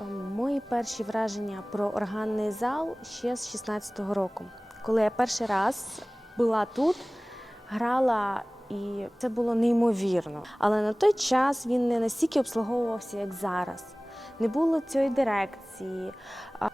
Ем, Мої перші враження про органний зал ще з 16-го року, коли я перший раз була тут, грала, і це було неймовірно. Але на той час він не настільки обслуговувався, як зараз. Не було цієї дирекції,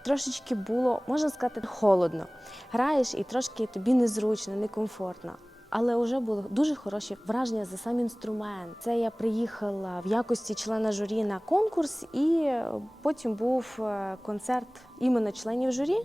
трошечки було, можна сказати, холодно. Граєш і трошки тобі незручно, некомфортно. Але вже були дуже хороші враження за сам інструмент. Це я приїхала в якості члена журі на конкурс, і е, потім був е, концерт іменно членів журі,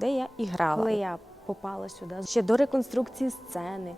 де я і грала. Коли я попала сюди ще до реконструкції сцени,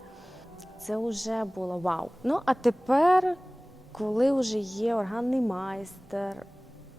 це вже було вау. Ну а тепер, коли вже є органний майстер,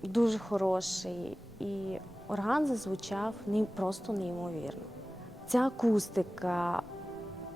дуже хороший, і орган зазвучав просто неймовірно. Ця акустика,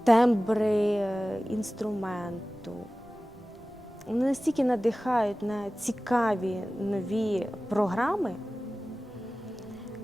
тембри е, інструменту. Вони настільки надихають на цікаві нові програми.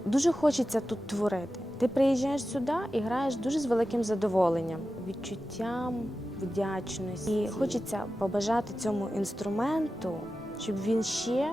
Дуже хочеться тут творити. Ти приїжджаєш сюди і граєш дуже з великим задоволенням, відчуттям вдячності. І хочеться побажати цьому інструменту, щоб він ще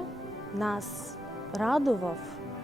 нас радував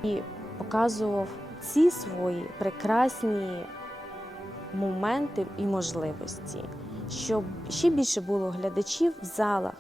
і показував ці свої прекрасні моменти і можливості, щоб ще більше було глядачів в залах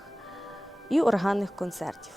і органних концертів.